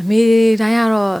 အမေတိုင်းကတော့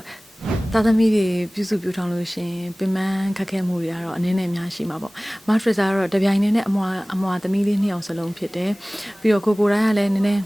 သားသမီးတွေပြုစုပြောထောင်လို့ရှရင်ပင်ပန်းခက်ခဲမှုတွေကတော့အနည်းနဲ့အများရှိမှာပေါ့မတ်ဖရစ်စာကတော့တပြိုင်တည်းနဲ့အမွာအမွာသမီးလေးနှစ်ယောက်စလုံးဖြစ်တယ်ပြီးတော့ကိုကိုတိုင်းကလည်းနည်းနည်း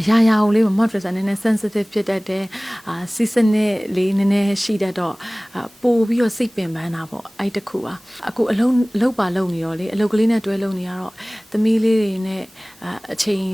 အရာရာကိုလေးမတ်ဖရစ်စာနည်းနည်း sensitive ဖြစ်တတ်တယ်အာစီစနစ်လေးနည်းနည်းရှိတတ်တော့အာပို့ပြီးတော့စိတ်ပင်ပန်းတာပေါ့အဲ့တခုပါအခုအလုံးလုံးပါလုံးနေရောလေအလုပ်ကလေးနဲ့တွဲလုံးနေရတော့သမီးလေးတွေနဲ့အာအချိန်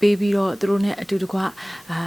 ပေးပြီးတော့သူတို့နဲ့အတူတကွအာ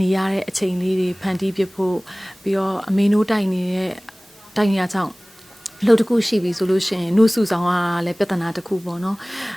နေရတဲ့အချိန်လေးတွေဖန်တီးပြဖို့ပြီးတော့အမေနိုးတိုင်နေတဲ့တိုင်ရကြောင့်အလုပ်တစ်ခုရှိပြီဆိုလို့ရှိရင်နှုတ်စုဆောင်ကလည်းပြဿနာတစ်ခုပေါ့နော်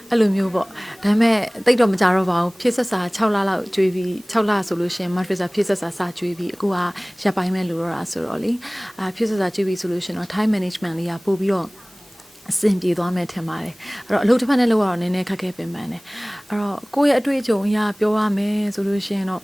အဲ့လိုမျိုးပေါ့ဒါပေမဲ့တိတ်တော့မကြတော့ပါဘူးဖြစ်ဆက်စာ6လလောက်ကျွေးပြီး6လဆိုလို့ရှိရင် matrix ဖြစ်ဆက်စာစကျွေးပြီးအခုကရပ်ပိုင်းမဲ့လိုတော့တာဆိုတော့လေအာဖြစ်ဆက်စာကျွေးပြီးဆိုလို့ရှိရင်တော့ time management လေးကပို့ပြီးတော့ အဆင်ပြေသွားမယ်ထင်ပါတယ်အဲ့တော့အလုပ်တစ်ဖက်နဲ့လုပ်ရတော့နည်းနည်းခက်ခဲပင်ပန်းတယ်အဲ့တော့ကိုယ့်ရဲ့အတွေ့အကြုံအရပြောရမယ်ဆိုလို့ရှိရင်တော့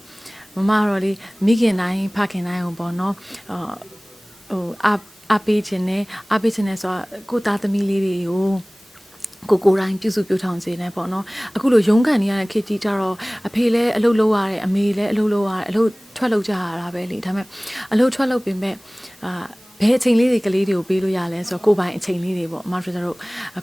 မမတော့လေမိခင်တိုင်းဖခင်တိုင်းအောင်ပေါ့နော်အာဟိုအအပေးခြင်းနဲ့အပေးခြင်းနဲ့ဆိုတော့ကိုသားသမီးလေးတွေကိုကိုကိုယ်တိုင်းပြုစုပြောထောင်စေနေပေါ့နော်အခုလိုရုန်းကန်နေရတဲ့ခေတ်ကြီးကြတော့အဖေလည်းအလုပ်လုပ်ရတယ်အမေလည်းအလုပ်လုပ်ရတယ်အလုပ်ထွက်လုပ်ကြရတာပဲလေဒါပေမဲ့အလုပ်ထွက်လုပ်ပင်မဲ့အာ ဘယ်အချိန်လေးတွေကလေးတွေကိုပေးလို့ရလဲဆိုတော့ကိုယ်ပိုင်အချိန်လေးတွေပေါ့မာဖရတို့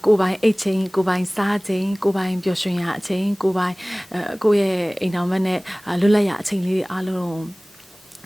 ကိုယ်ပိုင်အိတ်ချိန်ကိုယ်ပိုင်စားချိန်ကိုယ်ပိုင်ပျော်ရွှင်ရအချိန်ကိုယ်ပိုင်အဲကိုယ့်ရဲ့အိမ်တော်မက်နဲ့လွတ်လပ်ရအချိန်လေးတွေအားလုံး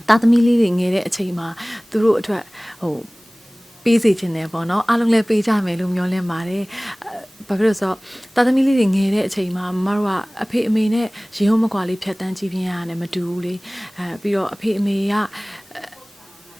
သားသမီးလေးတွေငယ်တဲ့အချိန်မှာသူတို့အတွက်ဟိုပေးစီခြင်းတယ်ပေါ့နော်အားလုံးလည်းပေးကြမယ်လို့မျှော်လင့်ပါတယ်ဘာဖြစ်လို့ဆိုတော့တာသမီလေးတွေငယ်တဲ့အချိန်မှာမမတို့ကအဖေအမေနဲ့ရေဟုံးမကွာလေးဖြတ်တန်းကြည့်ပြင်းရတယ်မတူဘူးလေအဲပြီးတော့အဖေအမေက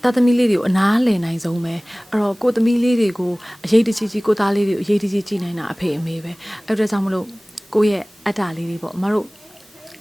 တာသမီလေးတွေကိုအနားလည်နိုင်ဆုံးပဲအဲ့တော့ကိုသမီးလေးတွေကိုအရေးတကြီးကြီးကိုသားလေးတွေကိုအရေးတကြီးကြည့်နိုင်တာအဖေအမေပဲအဲ့ဒါကြောင့်မလို့ကိုရဲ့အတ္တလေးတွေပေါ့မတို့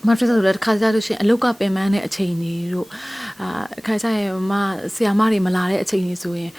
မတ်ထရစ်ဆိုလည်းတစ်ခါကြလို့ရှိရင်အလုတ်ကပင်ပန်းတဲ့အချိန်တွေတို့အာခါကြရင်မဆရာမတွေမလာတဲ့အချိန်တွေဆိုရင်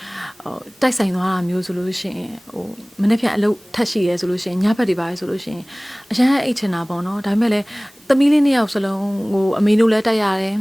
ဟိုတိုက်ဆိုင်သွားတာမျိုးဆိုလို့ရှိရင်ဟိုမနေ့ပြန်အလုတ်ထက်ရှိရဲဆိုလို့ရှိရင်ညဘက်တွေပါရဲဆိုလို့ရှိရင်အရန်အိတ်ချင်တာပေါ့နော်ဒါပေမဲ့လည်းသမီးလေးနှစ်ယောက်စလုံးဟိုအမေတို့လည်းတိုက်ရတယ်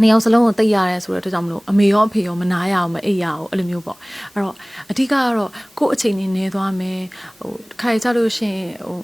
နှစ်ယောက်စလုံးကိုတိတ်ရတယ်ဆိုတော့အတွက်ကြောင့်မလို့အမေရောအဖေရောမနာရအောင်မအိပ်ရအောင်အဲ့လိုမျိုးပေါ့အဲ့တော့အဓိကကတော့ကိုယ့်အချိန်နေနေသွားမယ်ဟိုခါရကြလို့ရှိရင်ဟို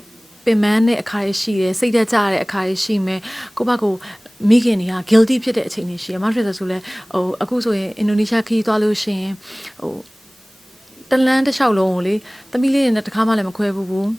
ပင်ပန်းတဲ့အခါရရှိတယ်စိတ်သက်ကြတဲ့အခါရရှိမယ်ကိုယ့်ဘက်ကိုမိခင်တွေက guilty ဖြစ်တဲ့အချိန်တွေရှိတယ်မဖြစ်ဆိုလဲဟိုအခုဆိုရင်အင်ဒိုနီးရှားခီးသွားလို့ရှိရင်ဟိုတလန်းတစ်လျှောက်လုံးကိုလေသမီးလေးတွေနဲ့တခါမှလည်းမခွဲဘူးဘူး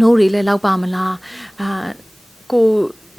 နိုးတွေလည်းလောက်ပါမလားအာကို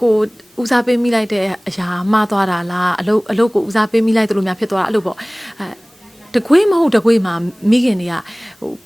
ကိုဦးစားပေးမိလိုက်တဲ့အရာမှားသွားတာလားအလုပ်အလုပ်ကိုဦးစားပေးမိလိုက်သလိုများဖြစ်သွားတာအဲ့လိုပေါ့အဲတကွေးမဟုတ်တကွေးမှာမိခင်တွေက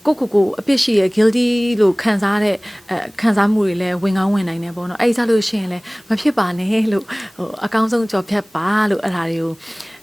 ဟိုကိုကိုကိုအပြစ်ရှိရ guilty လို့ခံစားတဲ့အဲခံစားမှုတွေလည်းဝင်ကောင်းဝင်နိုင်တယ်ပေါ့နော်အဲ့ဒါဆိုလို့ရှိရင်လည်းမဖြစ်ပါနဲ့လို့ဟိုအကောင်းဆုံးကြော်ဖြတ်ပါလို့အဲ့ဒါတွေကို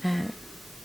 အဲ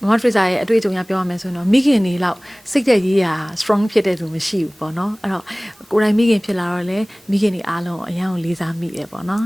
မမထရီဇာရဲ့အတွေ့အကြုံရပြောရမယ်ဆိုရင်တော့မိခင်နေလောက်စိတ်သက်ရေးရာ strong ဖြစ်တဲ့သူမရှိဘူးပေါ့နော်အဲ့တော့ကိုယ်တိုင်မိခင်ဖြစ်လာတော့လေမိခင်တွေအားလုံးအရန်ကိုလေးစားမိတယ်ပေါ့နော်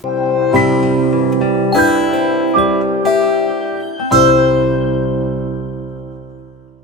Thank you.